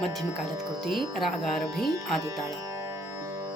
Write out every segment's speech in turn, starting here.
मध्यमकालद कृती रागारभी आदिताळ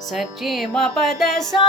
सचे म पद सा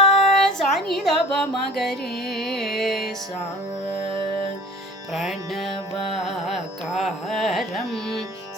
प्रणवाकारं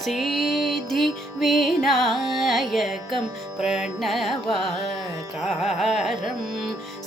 सिद्धि विनायकं प्रणवाकारं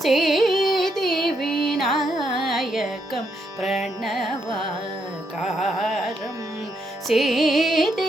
सिद्धि विनायकं प्रणवाकारं सिद्धि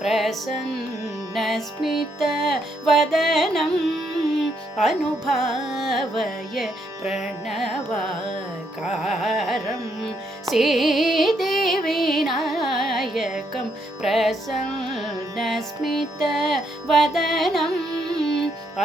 प्रसन्नस्मितवदनम् अनुभावय प्रणवाकारं सीदेविनायकं प्रसन्नस्मितवदनम्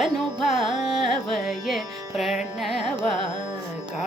अनुभावय प्रणवाकारम्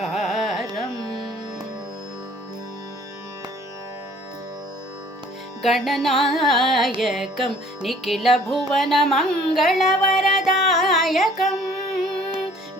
गणनायकं निखिलभुवनमङ्गलवरदायकम्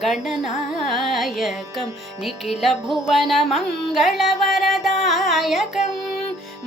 गणनायकं निखिलभुवनमङ्गलवरदायकं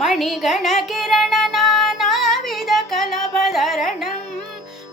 मणिगणकिरणनानाविधकलभधरणं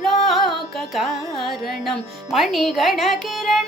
लोककारणं मणिगणकिरण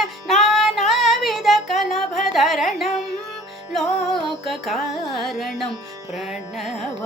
लोककारणं प्रणवाकारं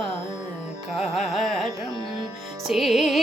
सीदेविनायकं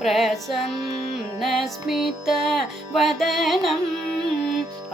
प्रसन्नस्मितवदनम्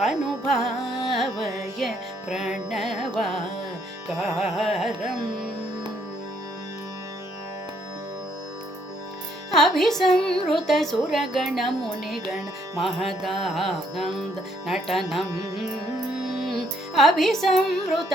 अनुभावय प्रणवाकारम् अभिसंवृतसुरगणमुनिगण महदानन्द नटनम् अभिसंवृतसुरगणमुनिगण महदानन्द नटनम् अभिसंमृत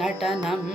नटनम्।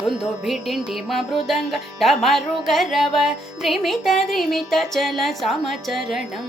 दुन्दुभिडिण्डिमृदङ्ग डमरुगरव द्रिमित द्रिमित चल समचरणं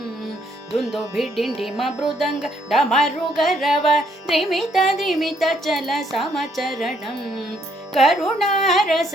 दुन्दुभिडिण्डिमृदङ्ग डमरुगरव द्रिमित द्रिमित चल समचरणं करुणारसवर्षणं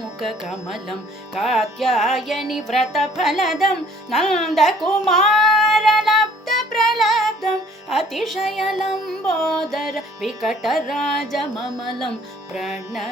मुखकमलं कात्यायनि व्रतफलदं नन्दकुमार अतिशयलम्बोदर विकटराजममलं प्रणवाकारं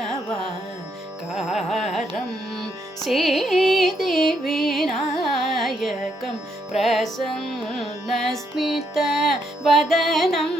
सीदिविनायकं प्रसन्नस्मितवदनम्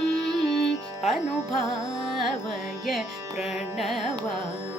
अनुभावय प्रणवाकार